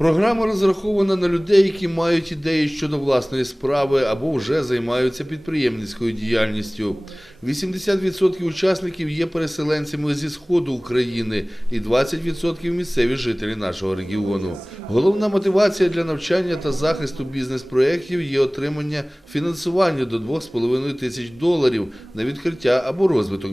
Програма розрахована на людей, які мають ідеї щодо власної справи або вже займаються підприємницькою діяльністю. 80% учасників є переселенцями зі сходу України і 20% місцеві жителі нашого регіону. Головна мотивація для навчання та захисту бізнес-проєктів є отримання фінансування до 2,5 тисяч доларів на відкриття або розвиток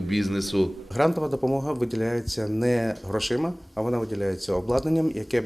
бізнесу. Грантова допомога виділяється не грошима, а вона виділяється обладнанням, яке е,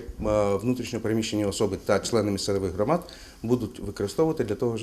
внутрішньо переміщені особи та члени місцевих громад будуть використовувати для того,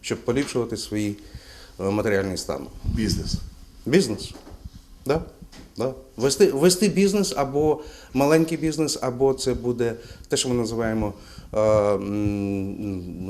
щоб поліпшувати свій матеріальні матеріальний стан. Бізнес. Бізнес. Да? Да. Вести, вести бізнес або маленький бізнес, або це буде те, що ми називаємо е,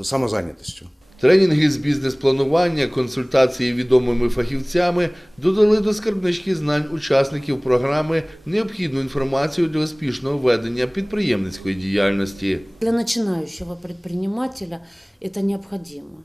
самозайнятістю. Тренінги з бізнес-планування, консультації відомими фахівцями додали до скарбнички знань учасників програми необхідну інформацію для успішного ведення підприємницької діяльності. Для начинающего предпринимателя это необходимо.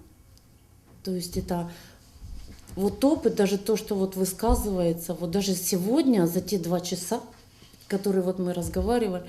То есть это вот опыт, даже то, что вот высказывается, вот даже сегодня за те два часа, которые вот мы разговаривали,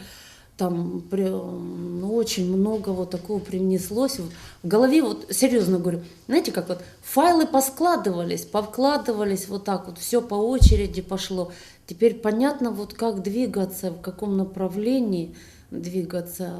там при- ну, очень много вот такого привнеслось. В голове, вот серьезно говорю, знаете, как вот файлы поскладывались, повкладывались вот так вот, все по очереди пошло. Теперь понятно, вот как двигаться, в каком направлении двигаться.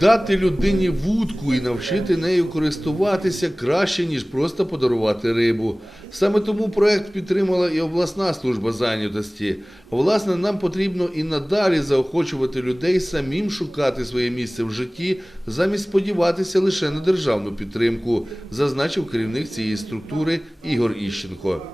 Дати людині вудку і навчити нею користуватися краще, ніж просто подарувати рибу. Саме тому проект підтримала і обласна служба зайнятості. Власне, нам потрібно і надалі заохочувати людей самим шукати своє місце в житті, замість сподіватися лише на державну підтримку, зазначив керівник цієї структури Ігор Іщенко.